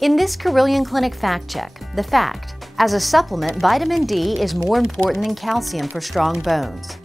In this Carilion Clinic fact check, the fact as a supplement, vitamin D is more important than calcium for strong bones.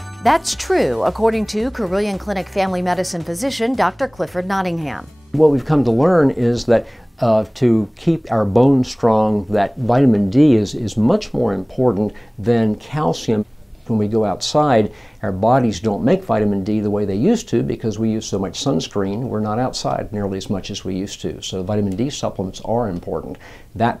That's true, according to Carilion Clinic family medicine physician Dr. Clifford Nottingham. What we've come to learn is that uh, to keep our bones strong, that vitamin D is, is much more important than calcium. When we go outside, our bodies don't make vitamin D the way they used to because we use so much sunscreen. We're not outside nearly as much as we used to. So vitamin D supplements are important. That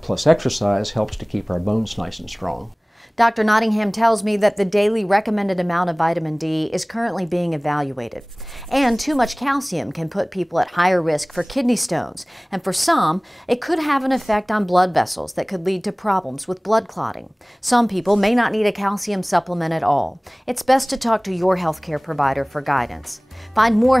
plus exercise helps to keep our bones nice and strong. Dr. Nottingham tells me that the daily recommended amount of vitamin D is currently being evaluated. And too much calcium can put people at higher risk for kidney stones. And for some, it could have an effect on blood vessels that could lead to problems with blood clotting. Some people may not need a calcium supplement at all. It's best to talk to your healthcare provider for guidance. Find more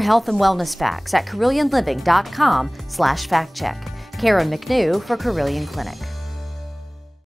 health and wellness facts at carilionliving.com slash factcheck. Karen McNew for Carilion Clinic.